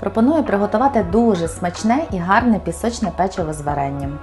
Пропоную приготувати дуже смачне і гарне пісочне печиво з варенням.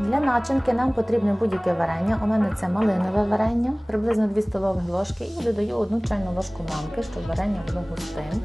Для начинки нам потрібне будь-яке варення. У мене це малинове варення, приблизно 2 столові ложки, і додаю 1 чайну ложку манки, щоб варення було густим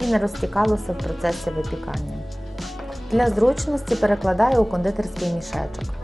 і не розтікалося в процесі випікання. Для зручності перекладаю у кондитерський мішечок.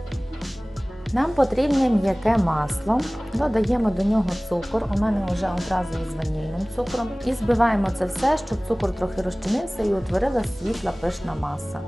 Нам потрібне м'яке масло, додаємо до нього цукор, у мене вже одразу із ванільним цукром, і збиваємо це все, щоб цукор трохи розчинився і утворилася світла пишна маса.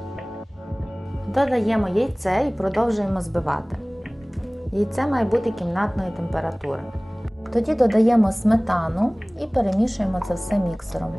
Додаємо яйце і продовжуємо збивати. Яйце має бути кімнатної температури. Тоді додаємо сметану і перемішуємо це все міксером.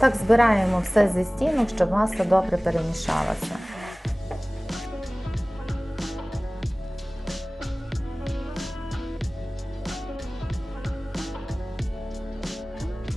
Так збираємо все зі стінок, щоб маса добре перемішалася.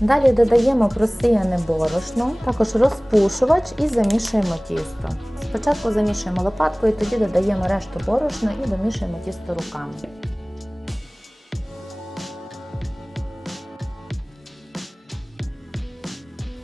Далі додаємо просіяне борошно, також розпушувач і замішуємо тісто. Спочатку замішуємо лопаткою, тоді додаємо решту борошна і домішуємо тісто руками.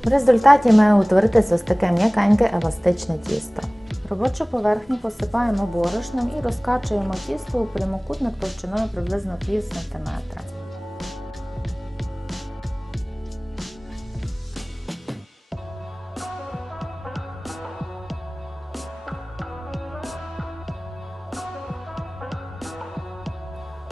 В результаті має утворитися ось таке м'якеньке еластичне тісто. Робочу поверхню посипаємо борошном і розкачуємо тісто у прямокутник товщиною приблизно пів сантиметра.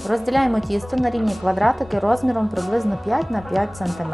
Розділяємо тісто на рівні квадратики розміром приблизно 5 на 5 см.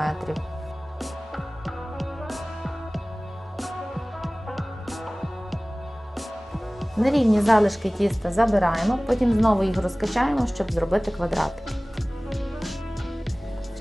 Нерівні залишки тіста забираємо, потім знову їх розкачаємо, щоб зробити квадратики.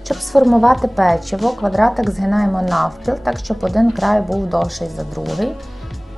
Щоб сформувати печиво, квадратик згинаємо навпіл, так щоб один край був довший за другий,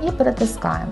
і притискаємо.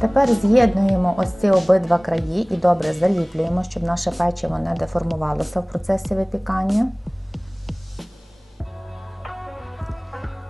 Тепер з'єднуємо ось ці обидва краї і добре заліплюємо, щоб наше печиво не деформувалося в процесі випікання.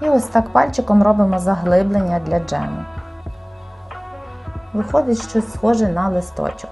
І ось так пальчиком робимо заглиблення для джему. Виходить щось схоже на листочок.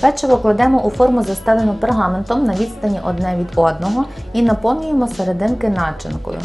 Печиво кладемо у форму застелену пергаментом на відстані одне від одного і наповнюємо серединки начинкою.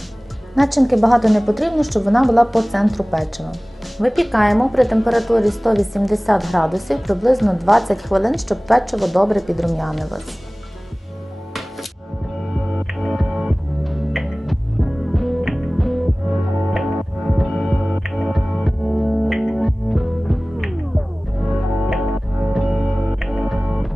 Начинки багато не потрібно, щоб вона була по центру печива. Випікаємо при температурі 180 градусів приблизно 20 хвилин, щоб печиво добре підрум'янилось.